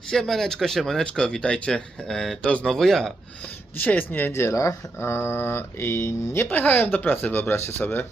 Siemaneczko, siemaneczko, witajcie. E, to znowu ja. Dzisiaj jest niedziela a, i nie pojechałem do pracy, wyobraźcie sobie.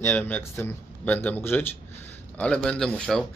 Nie wiem, jak z tym będę mógł żyć, ale będę musiał.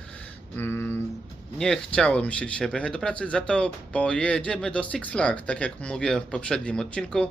Mm, nie chciało mi się dzisiaj pojechać do pracy, za to pojedziemy do Six Flags, tak jak mówiłem w poprzednim odcinku.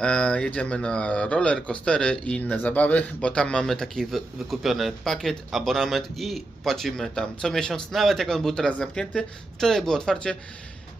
E, jedziemy na roller coastery i inne zabawy, bo tam mamy taki wy, wykupiony pakiet, abonament i płacimy tam co miesiąc, nawet jak on był teraz zamknięty. Wczoraj było otwarcie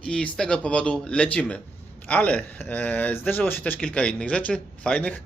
i z tego powodu lecimy. Ale e, zdarzyło się też kilka innych rzeczy fajnych.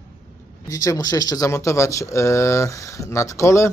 Widzicie, muszę jeszcze zamontować e, nadkole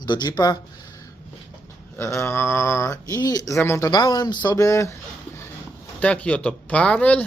do Jeepa. E, I zamontowałem sobie taki oto panel.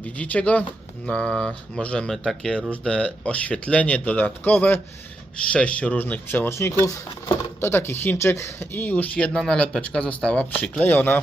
Widzicie go? Na, możemy takie różne oświetlenie dodatkowe. Sześć różnych przełączników. To taki Chińczyk i już jedna nalepeczka została przyklejona.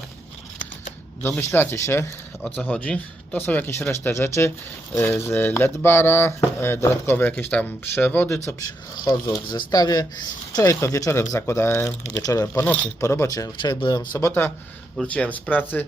Domyślacie się o co chodzi. To są jakieś resztę rzeczy y, z LED bara, y, dodatkowe jakieś tam przewody, co przychodzą w zestawie. Wczoraj to wieczorem zakładałem, wieczorem po nocy, po robocie. Wczoraj byłem sobota, wróciłem z pracy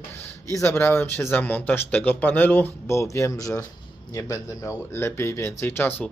i zabrałem się za montaż tego panelu, bo wiem, że nie będę miał lepiej więcej czasu.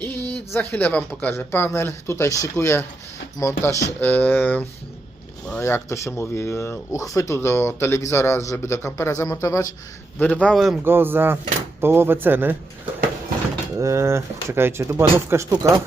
I za chwilę Wam pokażę panel. Tutaj szykuję montaż. No, jak to się mówi, e, uchwytu do telewizora, żeby do kampera zamontować. Wyrwałem go za połowę ceny. E, czekajcie, to była nówka sztuka.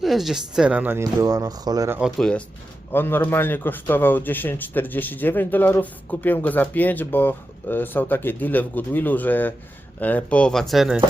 Tu jest gdzieś cena na nim była, no cholera. O, tu jest. On normalnie kosztował 10,49 dolarów. Kupiłem go za 5, bo e, są takie deale w Goodwillu, że e, połowa ceny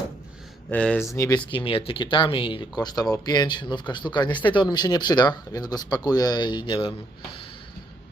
z niebieskimi etykietami kosztował 5, nówka sztuka. Niestety on mi się nie przyda, więc go spakuję i nie wiem,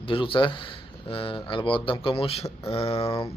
wyrzucę e, albo oddam komuś, e,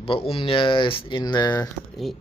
bo u mnie jest inny,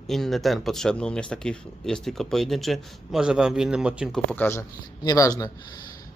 inny ten potrzebny. U mnie jest taki, jest tylko pojedynczy. Może Wam w innym odcinku pokażę. Nieważne.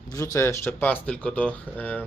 Wrzucę jeszcze pas tylko do, e,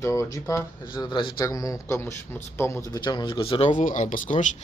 do Jeepa, żeby w razie czego mu komuś móc pomóc wyciągnąć go z rowu albo skądś.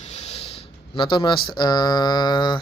Natomiast e,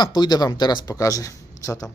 a pójdę Wam teraz pokażę co tam.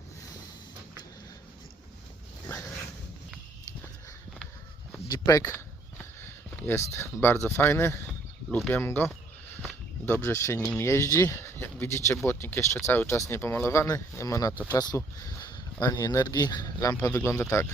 Jeepek jest bardzo fajny, lubię go. Dobrze się nim jeździ. Jak widzicie, błotnik jeszcze cały czas nie pomalowany, nie ma na to czasu ani energii. Lampa wygląda tak.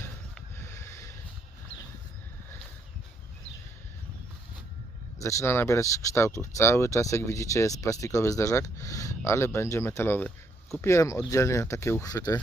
Zaczyna nabierać kształtu. Cały czas, jak widzicie, jest plastikowy zderzak, ale będzie metalowy. Kupiłem oddzielnie takie uchwyty.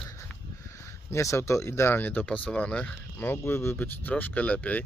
Nie są to idealnie dopasowane. Mogłyby być troszkę lepiej,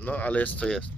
no ale jest co jest.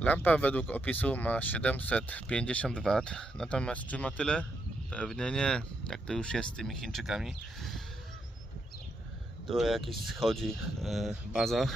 Lampa według opisu ma 750 W, natomiast czy ma tyle? Pewnie nie, jak to już jest z tymi Chińczykami. Tu jakiś schodzi e, baza,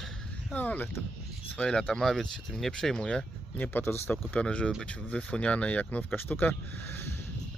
no, ale to swoje lata ma, więc się tym nie przejmuje. Nie po to został kupiony, żeby być wyfuniany jak nówka sztuka.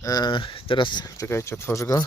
E, teraz czekajcie, otworzę go.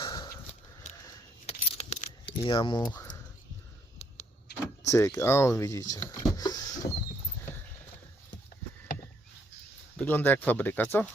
I ja mu cyk, a on widzicie. Wygląda jak fabryka, co?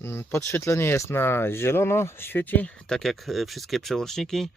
Mm, Podświetlenie jest na zielono, świeci, tak jak e, wszystkie przełączniki.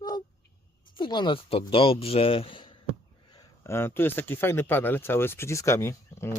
No, wygląda to dobrze. E, Tu jest taki fajny panel, cały z przyciskami. Mm,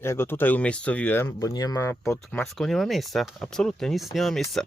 Ja go tutaj umiejscowiłem, bo nie ma pod maską nie ma miejsca. Absolutnie nic nie ma miejsca.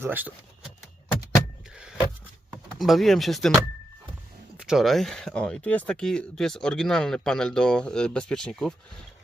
Zresztą bawiłem się z tym wczoraj. O, i tu jest taki, tu jest oryginalny panel do y, bezpieczników.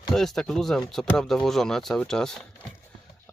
To jest tak luzem, co prawda włożone cały czas,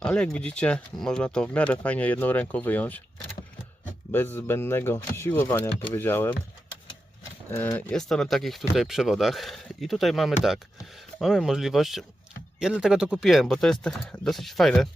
ale jak widzicie, można to w miarę fajnie jedną ręką wyjąć. Bez zbędnego siłowania, powiedziałem. E, Jest to na takich tutaj przewodach. I tutaj mamy tak. Mamy możliwość. Ja dlatego to kupiłem, bo to jest dosyć fajne.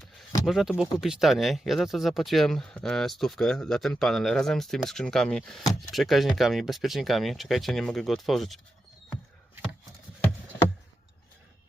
Można to było kupić taniej. Ja za to zapłaciłem e, stówkę za ten panel razem z tymi skrzynkami, z przekaźnikami, bezpiecznikami. Czekajcie, nie mogę go otworzyć.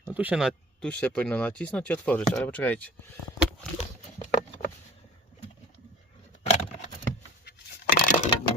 No tu się, na, tu się powinno nacisnąć i otworzyć, ale poczekajcie.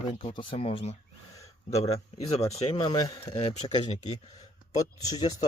Ręką to sobie można. Dobra, i zobaczcie, mamy e, przekaźniki. Pod 30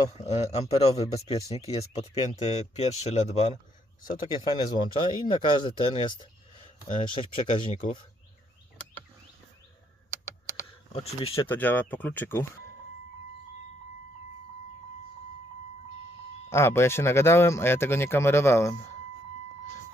amperowy bezpiecznik jest podpięty pierwszy LED bar. Są takie fajne złącza i na każdy ten jest 6 przekaźników. Oczywiście to działa po kluczyku. A, bo ja się nagadałem, a ja tego nie kamerowałem.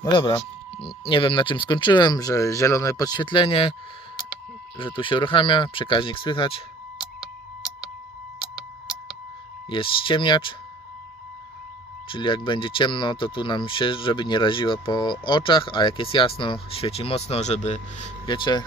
No dobra. Nie wiem na czym skończyłem, że zielone podświetlenie, że tu się uruchamia, przekaźnik słychać. Jest ściemniacz. Czyli jak będzie ciemno, to tu nam się, żeby nie raziło po oczach, a jak jest jasno, świeci mocno, żeby, wiecie,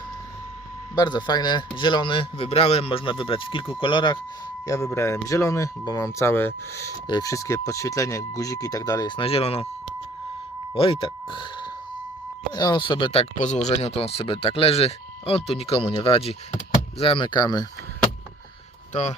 bardzo fajne, zielony wybrałem, można wybrać w kilku kolorach. Ja wybrałem zielony, bo mam całe y, wszystkie podświetlenia, guziki i tak dalej jest na zielono. Oj tak. I on sobie tak po złożeniu to on sobie tak leży. On tu nikomu nie wadzi. Zamykamy. To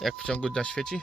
jak w ciągu dnia świeci?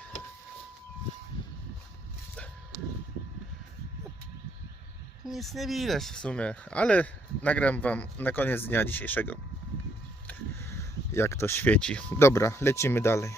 Nic nie widać w sumie, ale nagram wam na koniec dnia dzisiejszego jak to świeci. Dobra, lecimy dalej.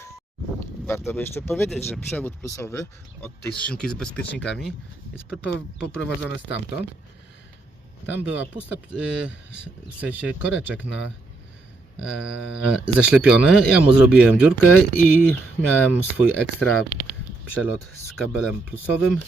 Warto by jeszcze powiedzieć, że przewód plusowy od tej skrzynki z bezpiecznikami jest poprowadzony stamtąd. Tam była pusta, y, w sensie koreczek na e, zaślepiony. Ja mu zrobiłem dziurkę i miałem swój ekstra przelot z kabelem plusowym,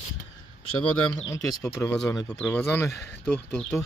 przewodem. On tu jest poprowadzony, poprowadzony. Tu, tu, tu.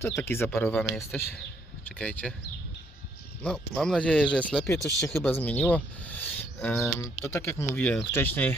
To taki zaparowany jesteś. Czekajcie. No, mam nadzieję, że jest lepiej. Coś się chyba zmieniło. To tak jak mówiłem wcześniej,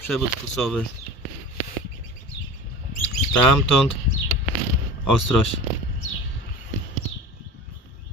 przewód plusowy stamtąd ostrość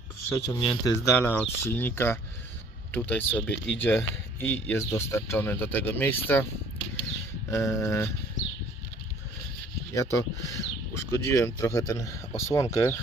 przeciągnięty z dala od silnika tutaj sobie idzie i jest dostarczony do tego miejsca E, ja to uszkodziłem trochę ten osłonkę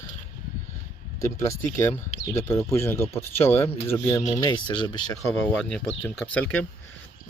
tym plastikiem i dopiero później go podciąłem i zrobiłem mu miejsce, żeby się chował ładnie pod tym kapselkiem.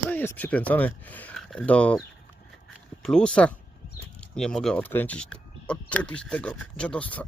No i jest przykręcony do plusa. Nie mogę odkręcić, odczepić tego dziadostwa.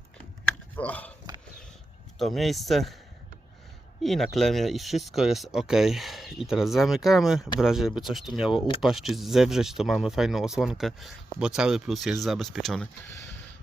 To miejsce i na klemie i wszystko jest ok. I teraz zamykamy. W razie by coś tu miało upaść czy zewrzeć, to mamy fajną osłonkę, bo cały plus jest zabezpieczony.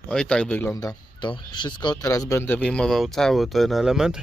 No i tak wygląda to wszystko. Teraz będę wyjmował cały ten element.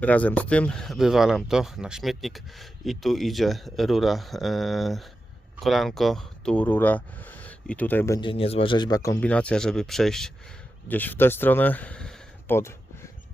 Razem z tym wywalam to na śmietnik i tu idzie rura e, kolanko, tu rura i tutaj będzie niezła rzeźba, kombinacja, żeby przejść gdzieś w tę stronę pod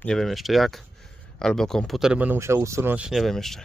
nie wiem jeszcze jak albo komputer będę musiał usunąć, nie wiem jeszcze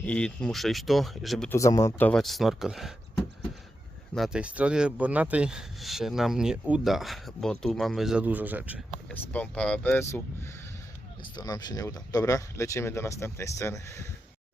i muszę iść tu, żeby tu zamontować snorkel na tej stronie, bo na tej się nam nie uda, bo tu mamy za dużo rzeczy. Jest pompa ABS-u, więc to nam się nie uda. Dobra, lecimy do następnej sceny.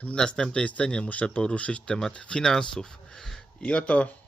W następnej scenie muszę poruszyć temat finansów. I oto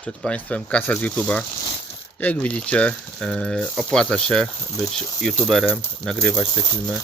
przed Państwem kasa z YouTube'a. Jak widzicie, e, opłaca się być YouTuberem, nagrywać te filmy,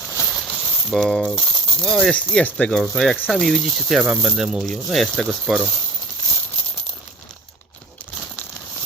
bo no jest, jest tego, no jak sami widzicie, co ja Wam będę mówił, no jest tego sporo.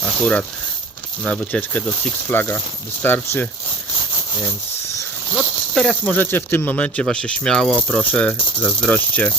akurat na wycieczkę do Six Flaga wystarczy, więc no teraz możecie w tym momencie właśnie śmiało, proszę, zazdroście,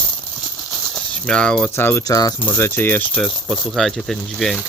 śmiało, cały czas możecie jeszcze, posłuchajcie ten dźwięk.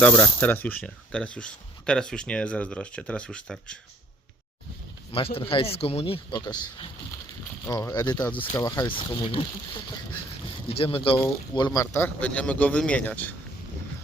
Dobra, teraz już nie, teraz już, teraz już nie zazdroście, teraz już starczy. Masz ten hajs z komunii? Pokaż. O, Edyta odzyskała hajs z komunii. Idziemy do Walmarta, będziemy go wymieniać.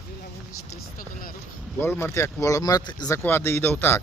Jula mówi, że to jest 100 dolarów. Walmart jak Walmart, zakłady idą tak,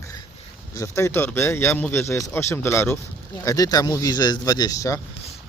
że w tej torbie ja mówię, że jest 8 dolarów. Edyta mówi, że jest 20,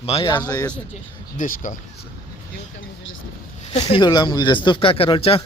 Maja, że jest 10. dyszka. Julka mówi, że 100. Jula mówi, że stówka, Karolcia?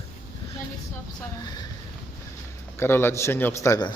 Ja nie chcę obstawiam. Karola dzisiaj nie obstawia.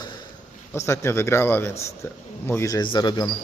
Ostatnio wygrała, więc te, mówi, że jest zarobiona.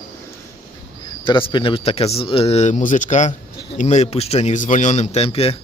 Teraz powinna być taka z, y, muzyczka i my puszczeni w zwolnionym tempie.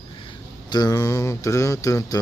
Tu, tu, tu, tu.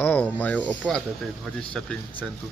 O, mają opłatę tej 25 centów.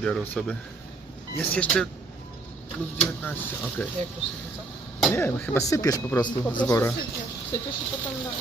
Biorą sobie. Jest jeszcze plus 19. Okej. Jak to się co? Nie, chyba sypiesz po prostu z wora. sypiesz. Sypiesz i potem dasz.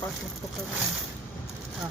Pachnie pokazuję. A.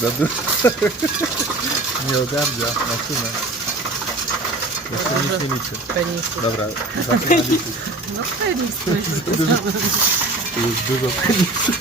Za dużo. Nie ogarnia maszynę. Jeszcze nic nie liczy. Penisy. Dobra, zaczynamy liczyć. No penis to jest to samo. Tu jest dużo penisów.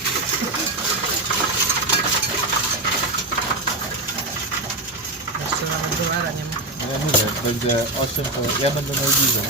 Jeszcze nawet dolara nie ma. No ja mówię, jak będzie 8, to ja będę najbliżej.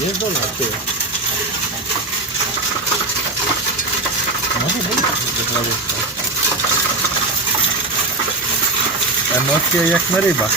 Jest dolar, ty. Może być, że prawie tak. Emocje jak na rybach.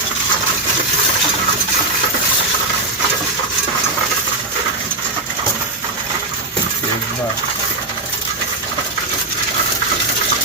Jest dwa.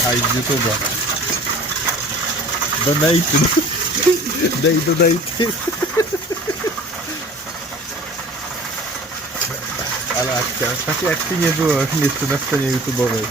Haj z YouTube'a. Donate. Daj donate. Ale akcja. Takiej akcji nie było jeszcze na scenie YouTube'owej.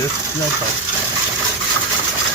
Jest ślepa.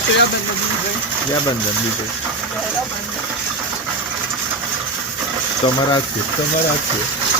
To ja będę bliżej. Ja będę bliżej. To ma rację, to ma rację.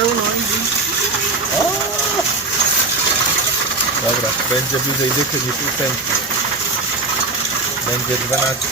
So noisy. Dobra, będzie bliżej dychy niż ósemki. Będzie 12.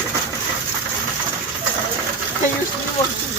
Ja już nie łączymy?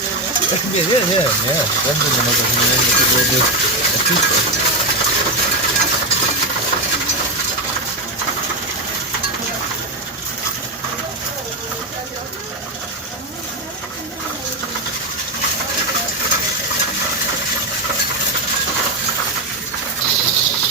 Nie, nie, nie, nie. Będę nie mogę zmienić, bo to byłoby oczywiste.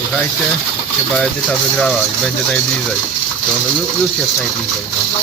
Słuchajcie, chyba Edyta wygrała i będzie najbliżej. To on ju- już jest najbliżej. No.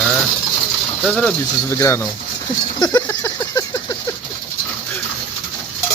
A, co zrobisz z wygraną?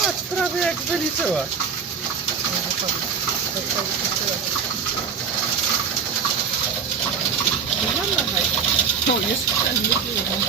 Patrz, prawie jak wyliczyła. No, jeszcze ten nie wybrałam.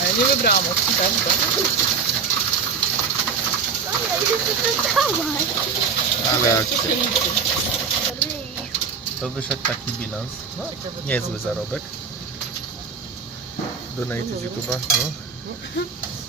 Ale nie wybrałam od każdego. Ale akcja. To wyszedł taki bilans. No, niezły zarobek. Donate z YouTube'a, no.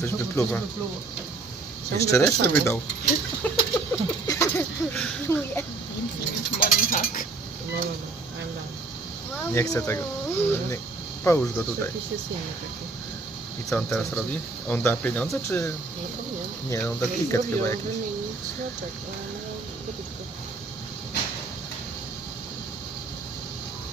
Coś wypluwa. Jeszcze resztę wydał. Money hack. No, no. Nie chcę tego. Nie. Połóż go tutaj. Jest inny taki. I co on teraz robi? On da pieniądze, czy... No powinien. Nie, on da ticket chyba jakiś. wymienić znaczek, ale gotówkę.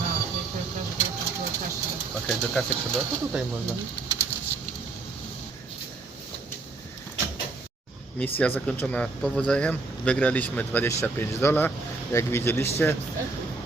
A, nie kojarzę, że to kasza. Okej, do kasy trzeba? To tutaj można. Misja zakończona powodzeniem. Wygraliśmy 25 dola, jak widzieliście.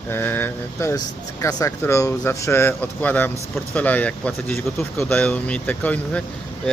E, To jest kasa, którą zawsze odkładam z portfela, jak płacę gdzieś gotówką, dają mi te coiny.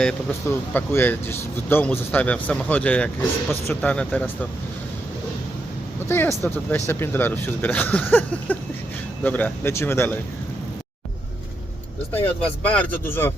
Je po prostu pakuję gdzieś w domu, zostawiam w samochodzie, jak jest posprzątane teraz to... No to jest, no to 25 dolarów się zbiera. Dobra, lecimy dalej. Dostaję od Was bardzo dużo e,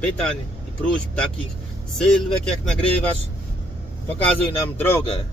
pytań i próśb takich. Sylwek, jak nagrywasz, pokazuj nam drogę.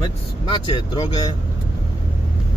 Więc macie drogę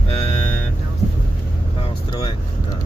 e, na Ostrołękę. Tak.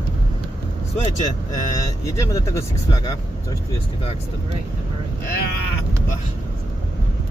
Słuchajcie, e, jedziemy do tego Six Flaga. Coś tu jest nie tak z.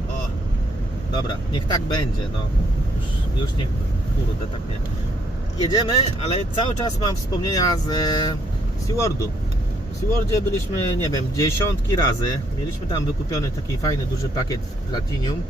O, dobra, niech tak będzie, no. Już, już niech, kurde, tak nie. Jedziemy, ale cały czas mam wspomnienia z e. W SeaWorldzie byliśmy, nie wiem, dziesiątki razy. Mieliśmy tam wykupiony taki fajny, duży pakiet Platinum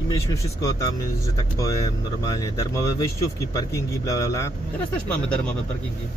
i mieliśmy wszystko tam, że tak powiem, normalnie darmowe wejściówki, parkingi, bla bla bla. Teraz też mamy darmowe parkingi.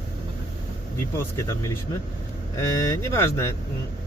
VIP-owskie tam mieliśmy. E, nieważne. Mm,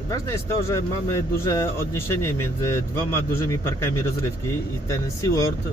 Ważne jest to, że mamy duże odniesienie między dwoma dużymi parkami rozrywki i ten SeaWorld e,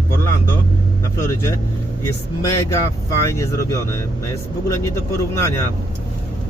w Orlando na Florydzie jest mega fajnie zrobiony. Jest w ogóle nie do porównania.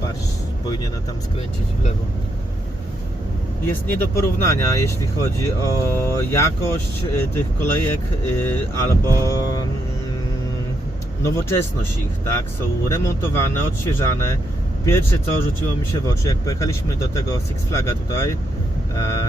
Patrz, powinienem tam skręcić w lewo. Jest nie do porównania, jeśli chodzi o jakość e, tych kolejek e, albo mm, nowoczesność ich, tak? Są remontowane, odświeżane. Pierwsze co rzuciło mi się w oczy, jak pojechaliśmy do tego Six Flaga tutaj e,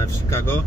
w Chicago,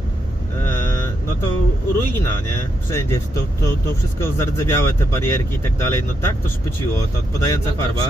e, no to ruina, nie? Wszędzie, to, to, to wszystko zardzewiałe, te barierki i tak dalej, no tak to szpyciło, to odpadająca No to farba.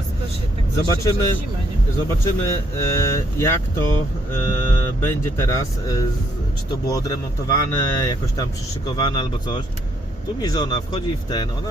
tak Zobaczymy. zimę? Zobaczymy e, jak to będzie teraz, e, czy to było odremontowane, jakoś tam przyszykowane albo coś. Tu mi żona wchodzi w ten, ona...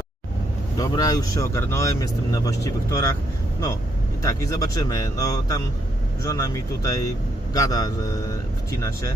Dobra, już się ogarnąłem, jestem na właściwych torach. No i tak, i zobaczymy. No tam żona mi tutaj gada, że wcina się,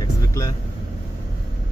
jak zwykle.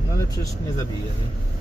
No ale przecież nie zabije, nie?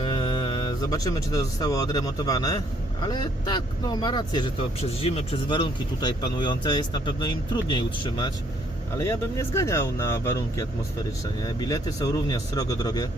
Eee, zobaczymy, czy to zostało odremontowane. Ale tak, no ma rację, że to przez zimę, przez warunki tutaj panujące jest na pewno im trudniej utrzymać. Ale ja bym nie zganiał na warunki atmosferyczne, nie? Bilety są równie srogo drogie.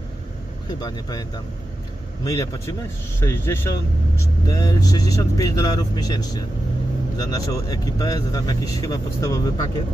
Chyba, nie pamiętam. My ile płacimy? 64, 65 dolarów miesięcznie za naszą ekipę, za tam jakiś chyba podstawowy pakiet.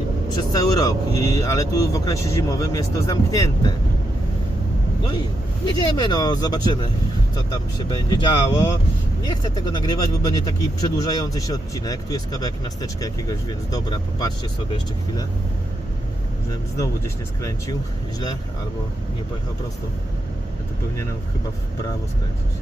I przez cały rok, I, ale tu w okresie zimowym jest to zamknięte. No i jedziemy, no zobaczymy, co tam się będzie działo. Nie chcę tego nagrywać, bo będzie taki przedłużający się odcinek. Tu jest kawałek miasteczka jakiegoś, więc dobra, popatrzcie sobie jeszcze chwilę. Żebym znowu gdzieś nie skręcił źle, albo nie pojechał prosto. Ja tu powinienem chyba w prawo skręcić.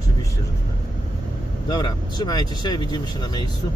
Oczywiście, że tak. Dobra, trzymajcie się, widzimy się na miejscu.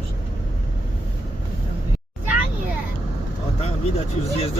O tam widać już Boże.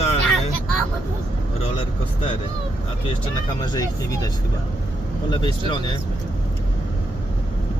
roller coastery. A tu jeszcze na kamerze ich nie widać chyba. Po lewej stronie.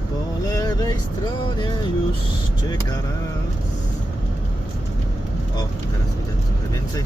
Po lewej stronie już czeka raz. O, teraz widać trochę więcej.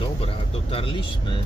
Dobra, dotarliśmy.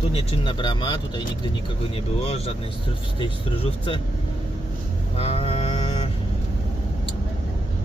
Tu nieczynna brama, tutaj nigdy nikogo nie było, żadnej str- w tej stróżówce. A...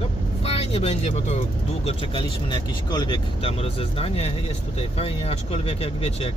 No fajnie będzie, bo to długo czekaliśmy na jakiekolwiek tam rozeznanie. Jest tutaj fajnie, aczkolwiek jak wiecie, jak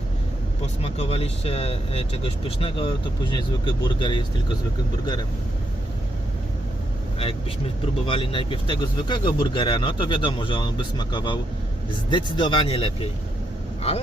posmakowaliście e, czegoś pysznego, to później zwykły burger jest tylko zwykłym burgerem. A jakbyśmy próbowali najpierw tego zwykłego burgera, no to wiadomo, że on by smakował zdecydowanie lepiej. Ale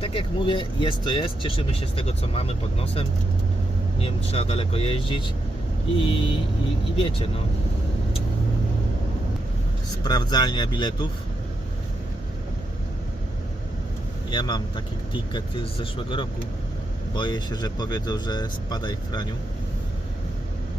tak jak mówię, jest to jest. Cieszymy się z tego, co mamy pod nosem. Nie wiem, trzeba daleko jeździć. I, i, i wiecie, no. Sprawdzalnia biletów. Ja mam taki ticket z zeszłego roku. Boję się, że powiedzą, że spadaj w praniu.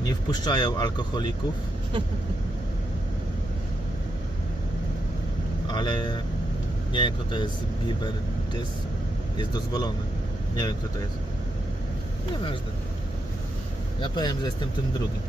Nie wpuszczają alkoholików. Ale nie wiem kto to jest Beaver Tys. Jest dozwolony. Nie wiem kto to jest. Nieważne. Ja powiem, że jestem tym drugim.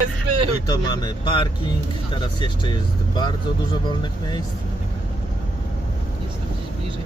I to mamy parking. Teraz jeszcze jest bardzo dużo wolnych miejsc. Jest tam gdzieś bliżej.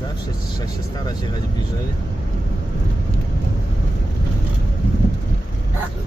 Zawsze trzeba się starać jechać bliżej.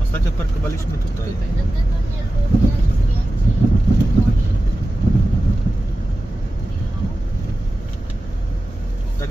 Ostatnio parkowaliśmy tutaj. Tutaj. Dlatego nie lubię zdjęć.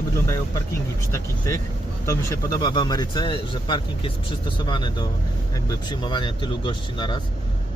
Wyglądają parkingi przy takich tych. To mi się podoba w Ameryce, że parking jest przystosowany do jakby przyjmowania tylu gości naraz,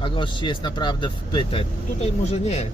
a gości jest naprawdę wpyte. Tutaj może nie,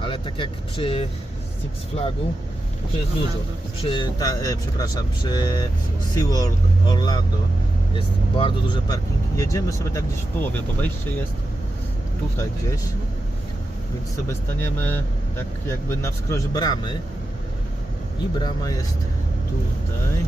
ale tak jak przy Six Flagu, to jest dużo. Przy, ta, e, przepraszam, przy SeaWorld Orlando jest bardzo duży parking. Jedziemy sobie tak gdzieś w połowie, bo wejście jest tutaj gdzieś, więc sobie staniemy tak jakby na wskroś bramy i brama jest tutaj,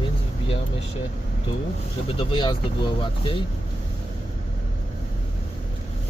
więc wbijamy się tu, żeby do wyjazdu było łatwiej.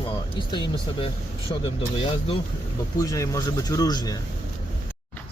O, i stoimy sobie przodem do wyjazdu, bo później może być różnie.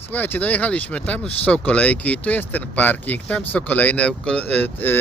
Słuchajcie, dojechaliśmy, tam już są kolejki, tu jest ten parking, tam są kolejne ko- e,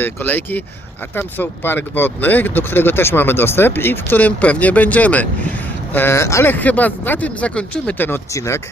e, kolejki, a tam są park wodny, do którego też mamy dostęp i w którym pewnie będziemy. E, Ale chyba na tym zakończymy ten odcinek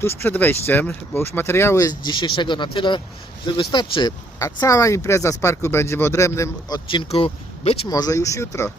tuż przed wejściem, bo już materiału jest dzisiejszego na tyle, że wystarczy. A cała impreza z parku będzie w odrębnym odcinku, być może już jutro.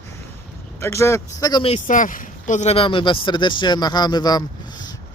Także z tego miejsca pozdrawiamy Was serdecznie, machamy Wam.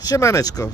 Siemaneczko.